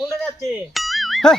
কোনটা যাচ্ছে? হ্যাঁ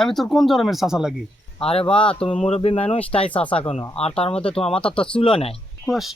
আমি তোর কোন জন্মের চাষা লাগি? আরে বা তুমি মুরব্বী মানুষ তাই চাষা কোনো। আর তার মধ্যে তোমার মাথার তো চুলো নাই।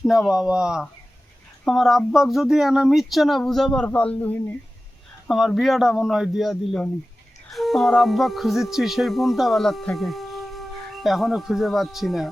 না বাবা। আমার আব্বাক যদি এনা মিচ্ছে না বুঝাবার পারলুহিনি আমার বিয়াটা মনে হয় দিয়া দিলনি। আমার আব্বাক খুঁজিচ্ছি সেই পন্থা বেলার থেকে। এখনও খুঁজে পাচ্ছি না।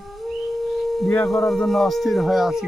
বিয়া করার জন্য অস্থির হয়ে আছি।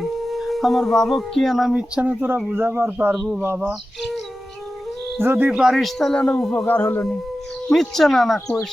আমার বাবক কি এনা মিচ্ছে না তোরা বুঝাবার পারব বাবা? যদি পারিস তাহলে না উপকার হলো নি। মিচ্ছে না না কোষ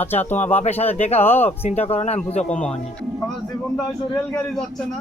আচ্ছা তোমার বাপের সাথে দেখা হোক চিন্তা করো না আমি বুঝো কম হয়নি। আমার জীবনটা হয়তো রেলগাড়ি যাচ্ছে না।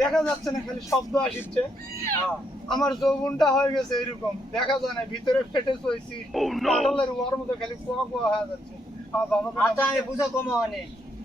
দেখা যাচ্ছে না খালি শব্দ আসছে আমার যৌবনটা হয়ে গেছে এরকম। দেখা যায় না ভিতরে ফেটে চইছি। পাটলের ওয়ার মতো খালি কুয়া কুয়া হয়ে যাচ্ছে। আমার বাবাকে আচ্ছা আমি বুঝো কম হয়নি।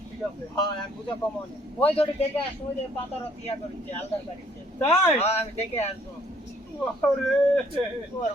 ঠিক আছে। হ্যাঁ আমি বুঝো কম হয়নি। ওই জোটি দেখে আসো ওই পাতার ইয়া করেছে আলদার বাড়িতে। তাই? হ্যাঁ আমি দেখে আসব।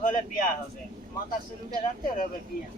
ওরে বিয়া হবে। মাথার চুলুটা রাখতে ওর হবে বিয়া।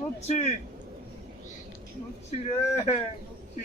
বুঝছি বুঝছি রে বুঝছি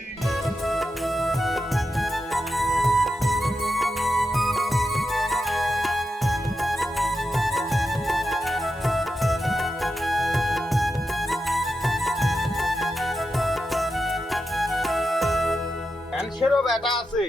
মানুষেরও বেটা আছে।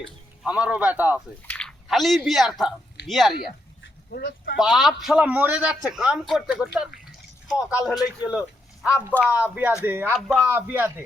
আমারও বেটা আছে। খালি বিয়ার বিয়ার ইয়া বাপ শালা মরে যাচ্ছে কাম করতে করতে সকাল হলেই কি হলো? আব্বা, বিয়া দে, আব্বা, বিয়া দে।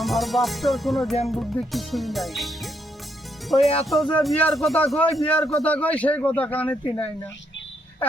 আমার বাচ্চার কোনো জ্ঞান বুদ্ধি কিছুই নাই। ওই এত যে বিয়ার কথা কয়, বিয়ার কথা কয়, সেই কথা কানে তিনাই না।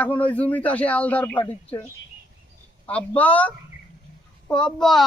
এখন ওই জমিতে আসে আলধার পাঠিচ্ছে আব্বা, ও আব্বা।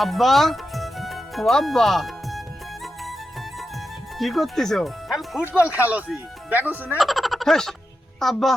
আব্বা? ও আব্বা। কি করতেছো? আমি ফুটবল খেলোছি। দেখো শুনে আব্বা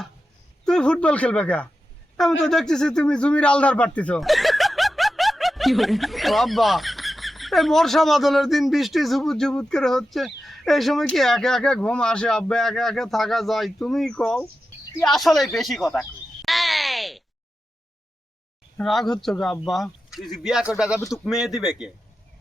তুমি ফুটবল খেলবে কে? আমি তো দেখতেছি তুমি জমির আলধার পারতেছ আব্বা এই বর্ষা বাদলের দিন বৃষ্টি ঝুপুত ঝুপুত করে হচ্ছে। এই সময় কি একে একে ঘুম আসে? আব্বা একে একে থাকা যায়। তুমি কও। তুই আসলে বেশি কথা। রাগ হচ্ছে গো আব্বা? তুই যে বিয়া করবে যাবে তুই মেয়ে দিবে কে?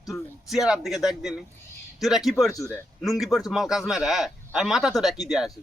তোর চেহারার দিকে দেখ দিনি। তুই এটা কি পড়ছু রে? লুঙ্গি পড়ছু মাল কাজ মেরে হ্যাঁ? আর মাথা তোরা কি দিয়ে আসু?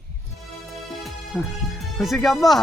হয়েছে কি আব্বা?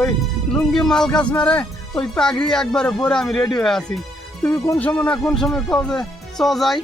ওই লুঙ্গি মাল কাজ মারে ওই পাগড়ি একবারে পরে আমি রেডি হয়ে আছি। তুমি কোন সময় না কোন সময় কও যে চ যাই।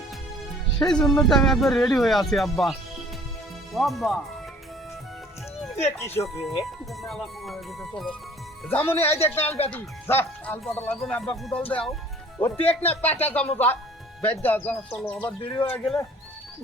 সেই জন্য তো আমি একবার রেডি হয়ে আছি আব্বা। আব্বা। হয়ে জামুনি আই দেখ না আলবাতি যা। আলপাটা লাগবে না আব্বা কোদাল দাও। ও দেখ না পাটা বেদ যা চলো আবার দেরি হয়ে গেলে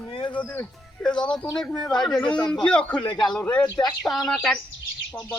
মেয়ে যদি এ জানো তো অনেক মেয়ে ভাই গেছে লুঙ্গিও খুলে গেল রে টাক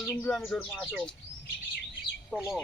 লুঙ্গি আমি ধরবো আসো চলো।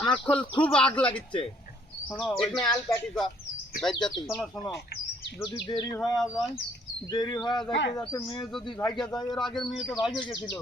আমার খুব খুব আগ লাগিচ্ছে। শোনো এখানে আল পাটি যা বেদ যা তুই। শোনো শোনো। যদি দেরি হয়ে যায় দেরি হয়ে যায় যাতে মেয়ে যদি ভাইগে যায় এর আগের মেয়ে তো ভাইগে গেছিল।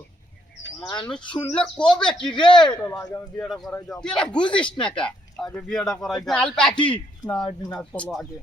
মানুষ শুনলে কবে কি রে? চলো আগে আমি বিয়েটা করাই দাও তুই বুঝিস না কা? আগে বিয়েটা করাই আল পাটি না না চলো আগে।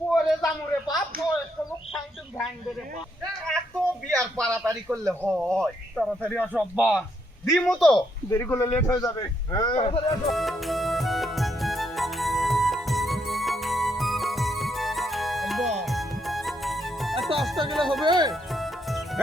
পরে যামু রে বাপ বয়স তো লোক রে এত বিয়ার পারাপারি করলে হয়। তাড়াতাড়ি আসো আব্বা। দিমু তো। দেরি করলে লেট হয়ে যাবে। হ্যাঁ। এত আস্তে গেলে হবে?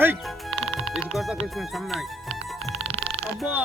এই বেশি কথা কইছ না সামনে আব্বা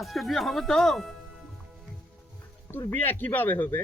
আজকে বিয়ে হবে তো? তোর বিয়া কীভাবে হবে?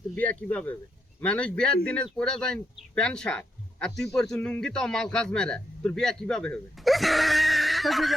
তোর বিয়া কীভাবে হবে? মানুষ বিয়ার দিনে পরে যায় প্যান্ট শার্ট আর তুই পরছ লুঙ্গি তো মাল কাজ মেরে তোর বিয়া কীভাবে হবে?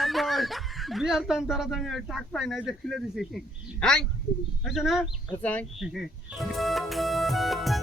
আব্বা বিয়ার টান তারা আমি টাক পাই নাই যে খুলে দিছি। আই। হয়েছে না? আচ্ছা আই।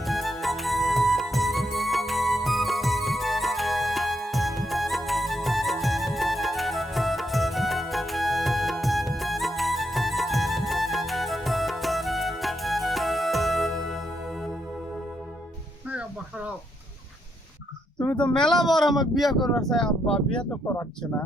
তুমি তো মেলা বার আমাকে বিয়ে করার চাই, আব্বা, বিয়ে তো করাচ্ছে না।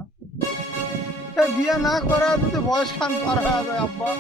বিয়ে না করা যদি বয়স খান পার হয়ে যায়, আব্বা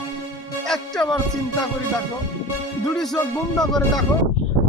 একটা বার চিন্তা করে দেখো, দুটি চোখ বন্ধ করে দেখো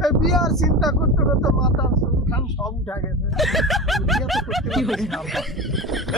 এই বিয়ার চিন্তা করতে করতে মাথার খান সব উঠে গেছে। তো।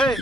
এই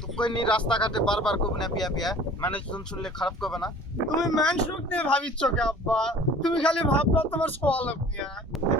তো কইনি রাস্তাঘাটে বারবার কবি না, বিয়া বিয়া? মানুষজন শুনলে খারাপ করবে না। তুমি মানুষ নিয়ে ভাবিচ্ছ কে আব্বা? তুমি খালি ভাববা তোমার সোয়ালক নিয়ে।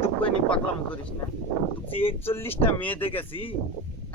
তুই কইনি পাকলাম করিস না। তুই একচল্লিশটা মেয়ে দেখেছি,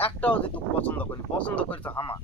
একটাও যে তুই পছন্দ করিনি। পছন্দ করিস হামা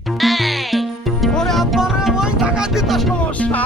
ওরে আব্বা রে ওই টাকা দিতে সমস্যা।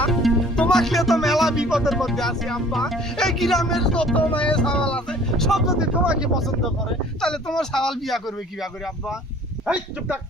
তোমাকে তো মেলা বিপদের মধ্যে আছি আব্বা। এই গ্রামের যত মেয়ে সাওয়াল আছে, সব যদি তোমাকে পছন্দ করে, তাহলে তোমার সাওয়াল বিয়া করবে কি বিয়া করে আব্বা? এই, চুপ থাক।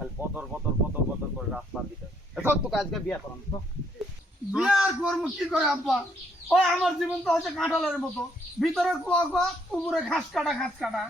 খালি পতর পতর পতর পতর করে রাস্তা দিতে এসব তোকে আজকে বিয়া করাম তো বিয়ার কর্ম কি করে আব্বা। ওই আমার জীবন তো হচ্ছে কাঁঠালের মতো। ভিতরে কুয়া কুয়া উপরে ঘাস কাটা ঘাস কাটা।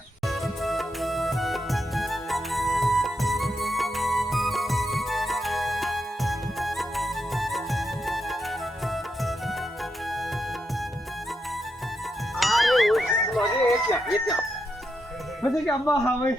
আব্বা আমি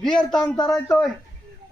বিয়ের টান তারাই তো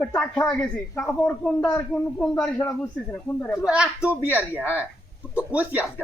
টাক খাওয়া গেছি। কাপড় কোন দার কোন কোন দাঁড়ি সেটা বুঝতেছি না কোন দাঁড়ি এত বিয়ারিয়া হ্যাঁ? তুই তো আজকে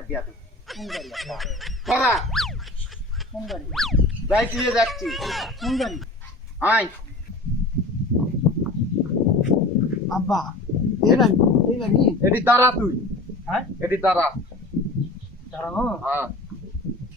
কোন দাঁড়ি করা কোন দাঁড়ি যাচ্ছি। কোন দাঁড়ি আয়। আব্বা গাড়ি এটি দাঁড়া তুই। হ্যাঁ? এটি দাঁড়া দাঁড়ানো হ্যাঁ।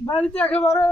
বাড়িতে একেবারে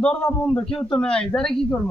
দরজা বন্ধ কেউ তো নাই। দাঁড়ে কি করব?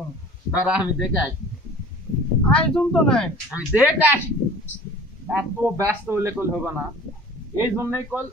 দাঁড়া আমি দেখে আসি। আয়োজন তো নাই। আমি দেখে আসি এত ব্যস্ত হলে কল হবে না। এই জন্যই কল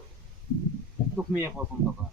তোকে মেয়ে পছন্দ কর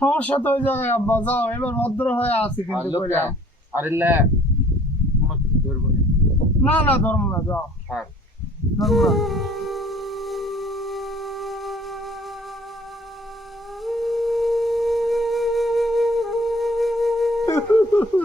সমস্যা তো ওই জায়গায় আব্বা। যাও এবার ভদ্র হয়ে আছি আর কিন্তু আরে লে তোমার কিছু ধরবো না? না না ধর্ম না যাও। হ্যাঁ না।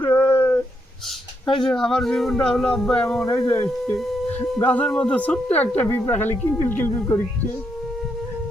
রে, এই যে আমার জীবনটা হলো আব্বা এমন এই যে গাছের মধ্যে ছোট্ট একটা পিঁপড়া খালি কিলপিল কিলপিল করিচ্ছে।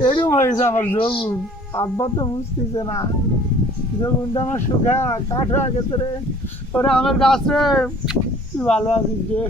এরকম হয়েছে আমার যৌবন। আব্বা তো বুঝতেছে না। যৌবনটা আমার শুকা কাঠ হয়ে গেছে রে ওরে আমার গাছ ভালো আছিস রে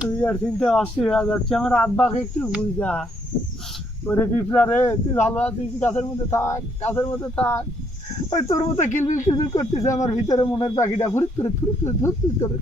তুই আর চিনতে অস্থির হয়ে যাচ্ছে আমার আব্বাকে একটু বুঝা। ওরে পিঁপড়া রে তুই ভালো আছিস? গাছের মধ্যে থাক গাছের মধ্যে থাক। ওই তোর মতো কিলবিল কিলবিল করতেছে আমার ভিতরে মনের পাখিটা ফুরুত ফুরুত ফুরুত ফুরুত ফুরুত ফুরুত করে।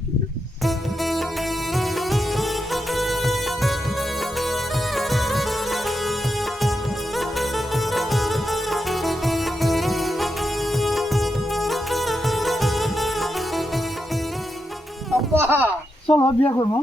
চল বিয়া করব?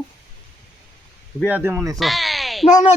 বিয়া চল। না না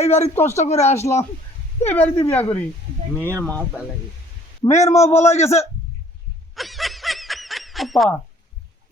এই বাড়িতে কষ্ট করে আসলাম। এই বাড়িতে বিয়া করি। মেয়ের মাও পেলে মেয়ের মা বলা গেছে। আপা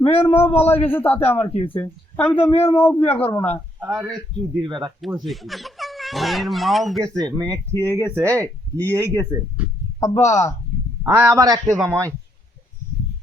মেয়ের মা বলা গেছে তাতে আমার কি হয়েছে? আমি তো মেয়ের মাও বিয়া করব না। আরে চুদির বেটা কইছে কি? মেয়ের মাও গেছে মেয়ে খেয়ে গেছে লিয়েই গেছে। আব্বা। আয় আবার একটা জামাই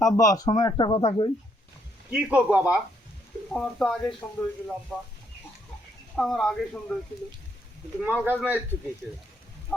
আব্বা সময় একটা কথা কই। কি কো বাবা আমার তো আগে সুন্দর হয়েছিল আব্বা। আমার আগে সুন্দর ছিল মাও গাছ না একটু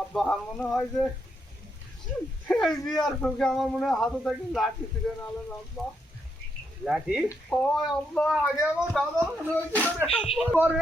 আব্বা আমার মনে হয় যে বিয়ার ঠোকে আমার মনে হয় হাতে থেকে লাঠি ছিল না আব্বা। লাঠি? ও আব্বা আগে আমার দাদা পরে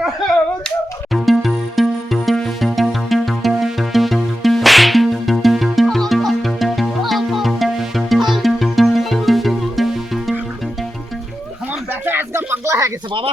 আমার বেটা আজকে পাগলা হয়ে গেছে বাবা।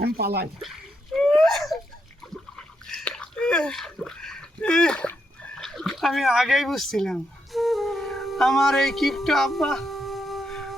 আমি পালাই। আমি আগেই বুঝছিলাম। আমার এই কিপটা আব্বা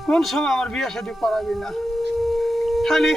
কোন সময় আমার বিয়ে সাথে করাবি না। খালি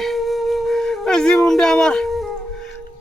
জীবনটা আমার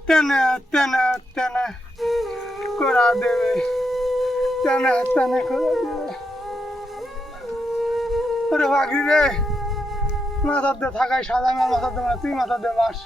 তেনে তেনে তেনে করা দেবে। তেনে তেনে করা দেবে। ওরে বাগরি রে, মাথার দিয়ে থাকাই সাদা মাথার দিয়ে তুই মাথার দিয়ে বাস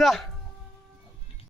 যা।